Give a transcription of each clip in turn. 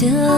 เจอ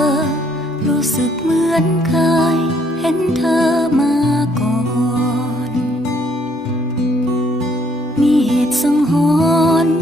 รู้สึกเหมือนเคยเห็นเธอมาก่อน มีเหตุสังหรณ์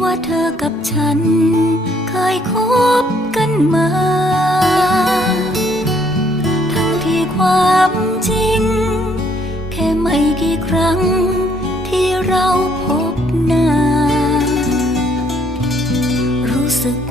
ว่าเธอกับฉัน เคยคบกันมา ทั้งที่ความจริง แค่ไม่กี่ครั้ง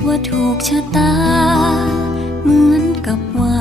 ว่าถูกชะตา เหมือนกับว่า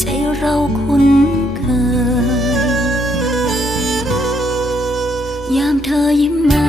ใจเราคุ้นเคย ยามเธอยิ้มมา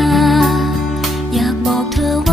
อยากบอกเธอว่า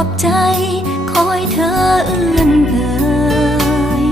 อบใจ คอยเธอเอื้อนเอ่ย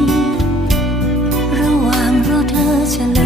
ระหว่างรอเธอเฉล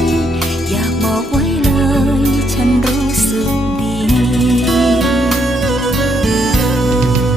ย อยากบอกไว้เลย ฉันรู้สึกดี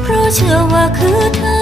เพราะเชื่อว่าคือเธอคือ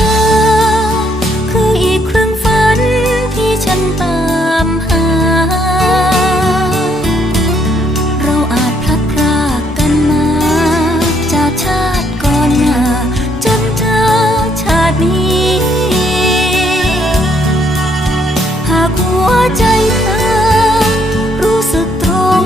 ากหัวใจเธอ รู้สึกตรง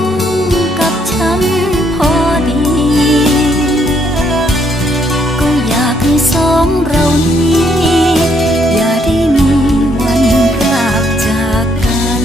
กับฉันพอดี ก็อยากให้สองเรานี้ อย่าได้มีวันพรากจากกัน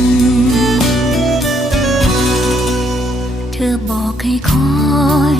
เธอบอกให้คอย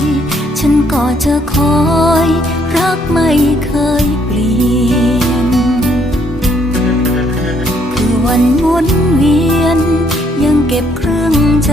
ฉันก็จะคอย รักไม่เคยเปลี่ยน วันหมุนเวียน ยังเก็บเครื่องใจ